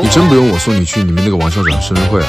你真不用我送你去你们那个王校长生日会啊？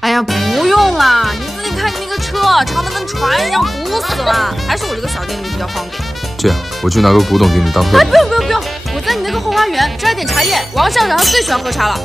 哎呀，不用啦，你自己看你那个车长得跟船一样，堵死了。还是我这个小电驴比较方便。这样，我去拿个古董给你当贺礼。哎，不用不用不用，我在你那个后花园摘点茶叶，王校长他最喜欢喝茶了。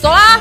走啦。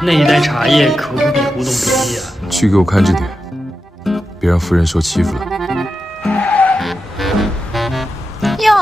那一袋茶叶可不比古董便宜啊！去给我看着点，别让夫人受欺负了。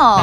哟，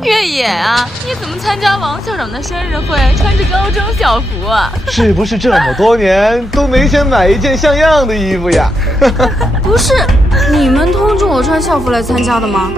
月野啊，你怎么参加王校长的生日会，穿着高中校服啊？是不是这么多年都没钱买一件像样的衣服呀？不是，你们通知我穿校服来参加的吗？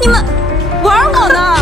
你们玩我呢？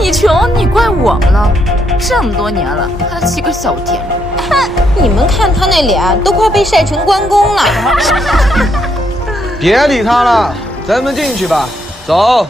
你穷，你怪我们了？这么多年了，还骑个小电哼，你们看他那脸，都快被晒成关公了。别理他了，咱们进去吧。走。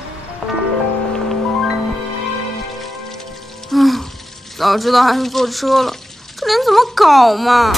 早知道还是坐车了。这脸怎么搞嘛？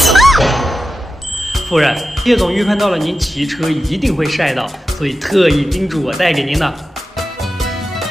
夫人，叶总预判到了您骑车一定会晒到，所以特意叮嘱我带给您的。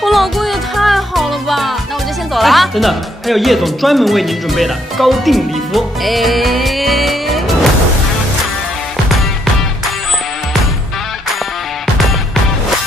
我老公也太好了吧，那我就先走了啊！等等，还有叶总专门为您准备的高定礼服。哎，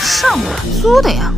上哪租的呀？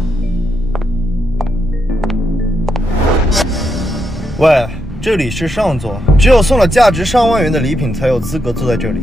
喂，这里是上座，只有送了价值上万元的礼品才有资格坐在这里。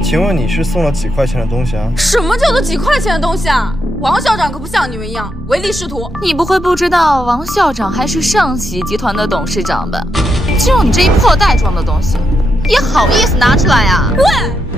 请问你是送了几块钱的东西啊？什么叫做几块钱的东西啊？王校长可不像你们一样唯利是图。你不会不知道王校长还是上喜集团的董事长吧？就你这一破袋装的东西，也好意思拿出来呀？喂，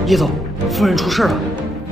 叶总，夫人出事了。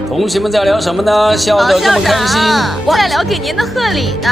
同学们在聊什么呢？笑得这么开心。在聊给您的贺礼呢。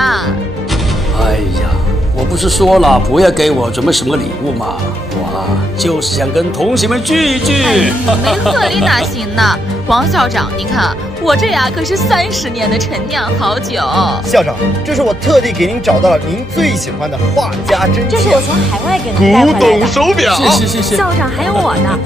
哎呀。我不是说了不要给我准备什么礼物吗？我啊就是想跟同学们聚一聚。没贺礼哪行呢？王校长，您看我这呀可是三十年的陈酿好酒。校长，这是我特地给您找到了您最喜欢的画家真这是我从海外给您带回来的古董手表。谢谢谢谢。校长还有我呢。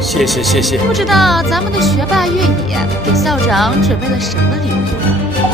谢谢谢谢。不知道咱们的学霸越野给校长准备了什么礼物呢？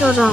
校长，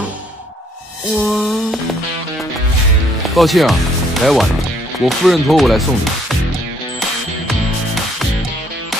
我。抱歉啊，来晚了。我夫人托我来送你。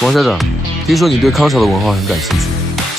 王校长，听说你对康朝的文化很感兴趣，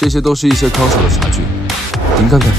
这些都是一些康朝的茶具，您看看。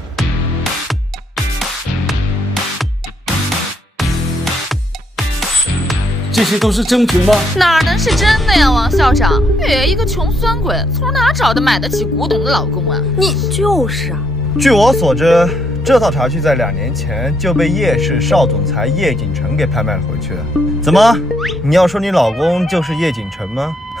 这些都是真品吗？哪能是真的呀，王校长？月月一个穷酸鬼，从哪找的买得起古董的老公啊？你就是啊。据我所知。这套茶具在两年前就被叶氏少总裁叶景城给拍卖了回去。怎么，你要说你老公就是叶景城吗？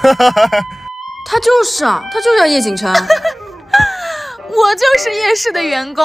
他就是啊，他就叫叶锦城。我就是叶氏的员工。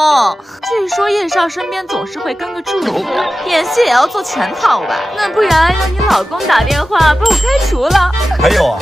据说叶少身边总是会跟个助理的，演戏也要做全套吧？那不然让你老公打电话把我开除了？还有啊，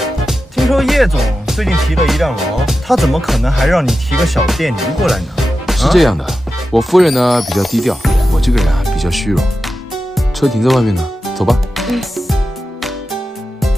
听说叶总最近提了一辆劳，他怎么可能还让你提个小电驴过来呢？是这样的。我夫人呢比较低调，我这个人啊比较虚荣。车停在外面呢，走吧。嗯。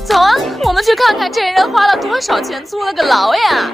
走啊，我们去看看这人花了多少钱租了个牢呀。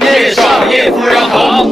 叶少叶夫人好。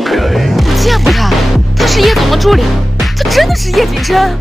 见过他，他是叶总的助理，他真的是叶景琛。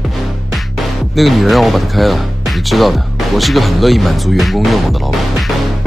那个女人让我把他开了，你知道的，我是个很乐意满足员工愿望的老板。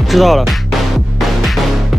知道了。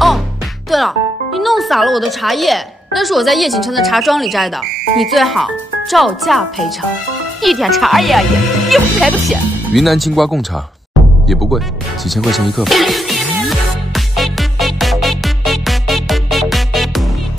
哦，对了，你弄洒了我的茶叶。那是我在叶景城的茶庄里摘的，你最好照价赔偿。一点茶叶而已，又赔不起。云南青瓜贡茶也不贵，几千块钱一克吧。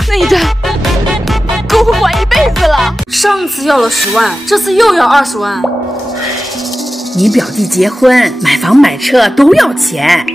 那一袋够我管一辈子了。上次要了十万，这次又要二十万。你表弟结婚、买房、买车都要钱，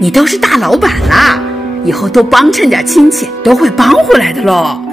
你都是大老板了。以后多帮衬点亲戚，都会帮回来的喽。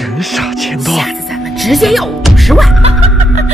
人傻钱多，下次咱们直接要五十万。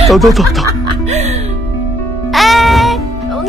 走走走走。哎，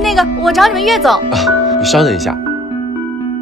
那个，我找你们岳总。啊，你稍等一下，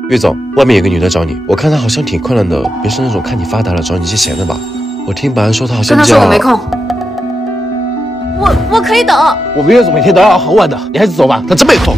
岳总，外面有个女的找你，我看她好像挺困难的，别是那种看你发达了找你借钱的吧？我听保安说她好像跟她说我没空，我我可以等。我们岳总每天都要很晚的，你还是走吧，他真没空。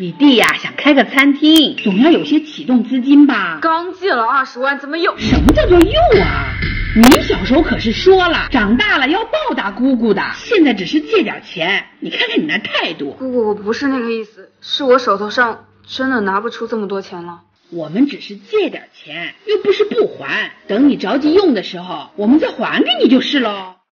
你弟呀、想开个餐厅，总要有些启动资金吧？刚借了二十万，怎么又？什么叫做又啊？你小时候可是说了，长大了要报答姑姑的，现在只是借点钱，你看看你那态度。姑姑，我不是那个意思，是我手头上真的拿不出这么多钱了。我们只是借点钱，又不是不还。等你着急用的时候，我们再还给你就是喽。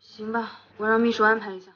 行吧，我让秘书安排一下。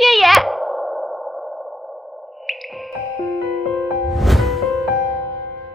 叶爷，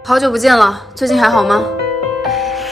好久不见了，最近还好吗？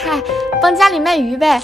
嗨，帮家里卖鱼呗。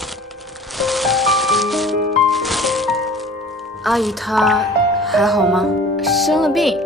阿姨她还好吗？生了病，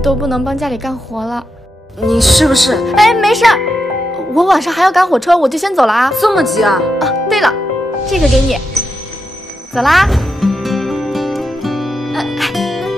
都不能帮家里干活了。你是不是？哎，没事，我晚上还要赶火车，我就先走了啊。这么急啊？啊，对了，这个给你，走啦。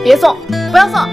哎，别送，不要送。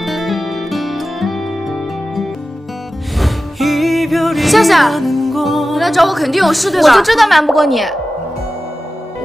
夏夏，你来找我肯定有事对吧？我就知道瞒不过你。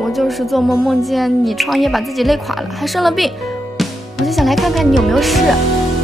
我就是做梦梦见你创业把自己累垮了，还生了病，我就想来看看你有没有事。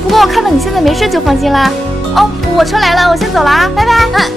不过我看到你现在没事就放心啦。哦，我车来了，我先走了啊，拜拜。嗯。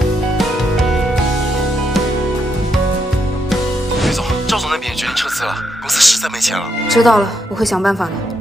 岳总，赵总那边决定撤资了，公司实在没钱了。知道了，我会想办法的。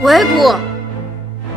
喂，姑，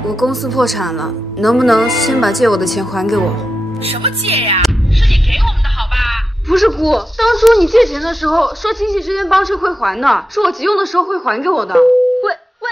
我公司破产了，能不能先把借我的钱还给我？什么借呀？是你给我们的好吧？不是姑，当初你借钱的时候说亲戚之间帮衬会还的，说我急用的时候会还给我的。喂喂，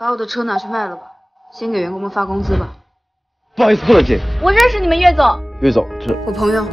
把我的车拿去卖了吧，先给员工们发工资吧。不好意思，不能借。我认识你们岳总。岳总，这我朋友。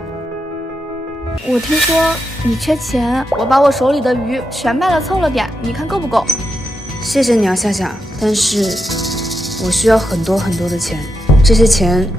我听说你缺钱，我把我手里的鱼全卖了，凑了点，你看够不够？谢谢你啊，夏夏，但是我需要很多很多的钱，这些钱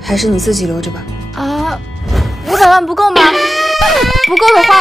还是你自己留着吧。啊，五百万不够吗？不够的话，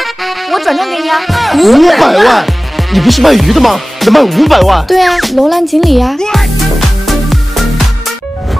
我转账给你啊。五百万？你不是卖鱼的吗？能卖五百万？对啊，楼兰锦鲤呀。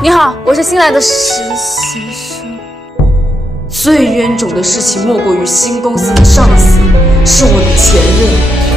你好，我是新来的实习生。最冤种的事情莫过于新公司的上司是我的前任。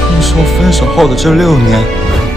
听说分手后的这六年，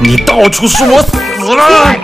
你到处说我死了。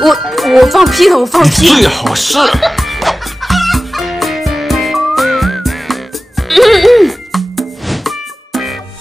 我我放屁了，我放屁。最好是。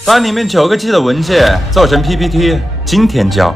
把里面九个 G 的文件做成 PPT，今天交。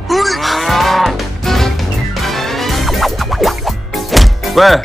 喂，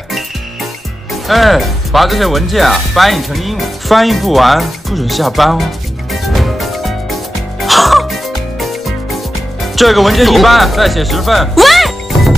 哎，把这些文件啊翻译成英文，翻译不完不准下班哦。这个文件一般，再写十份。喂，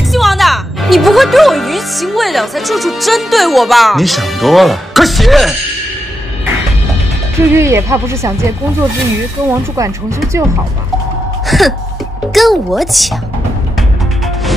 姓王的，你不会对我余情未了才处处针对我吧？你想多了，快写。这月也怕不是想借工作之余跟王主管重修旧好吧？哼，跟我抢！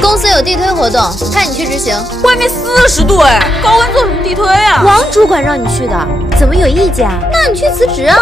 公司有地推活动，派你去执行。外面四十度哎，高温做什么地推啊？王主管让你去的，怎么有意见啊？那你去辞职啊！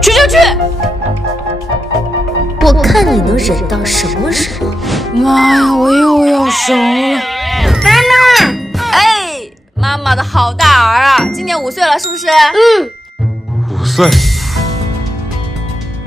去就去。我看你能忍到什么时候？妈呀，我又要生了！妈妈，哎，妈妈的好大儿啊，今年五岁了是不是？嗯。五岁？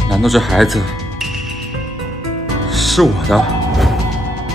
难道这孩子是我的？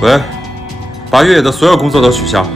喂，把越野的所有工作都取消，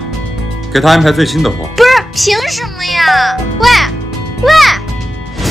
给他安排最新的活。不是，凭什么呀？喂，喂！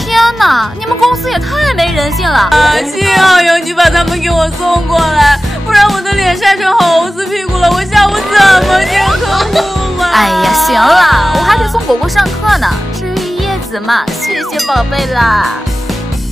天哪，你们公司也太没人性了！啊，幸好有你把他们给我送过来，不然我的脸晒成猴子屁股了，我下午怎么见客户啊？哎呀，行了，我还得送果果上课呢。至于叶子嘛，谢谢宝贝啦。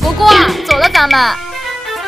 果果，走了，咱们，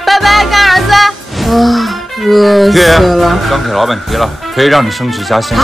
拜拜，干儿子。啊，热死了！刚给老板提了，可以让你升职加薪。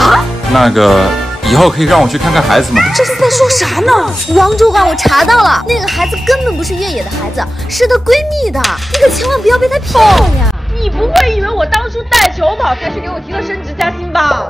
那个。以后可以让我去看看孩子吗？这是在说啥呢？王主管，我查到了，那个孩子根本不是越野的孩子，是她闺蜜的，你可千万不要被她骗了呀！你不会以为我当初带球跑才去给我提了升职加薪吧？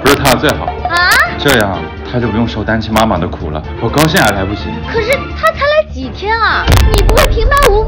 不是他最好啊，这样他就不用受单亲妈妈的苦了，我高兴还来不及。可是他才来几天啊，你不会平白无故？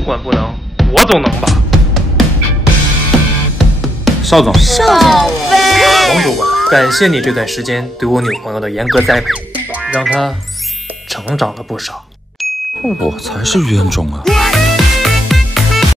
王主管不能，我总能吧？邵总，邵总，王主管。感谢你这段时间对我女朋友的严格栽培，让她成长了不少。我才是冤种啊！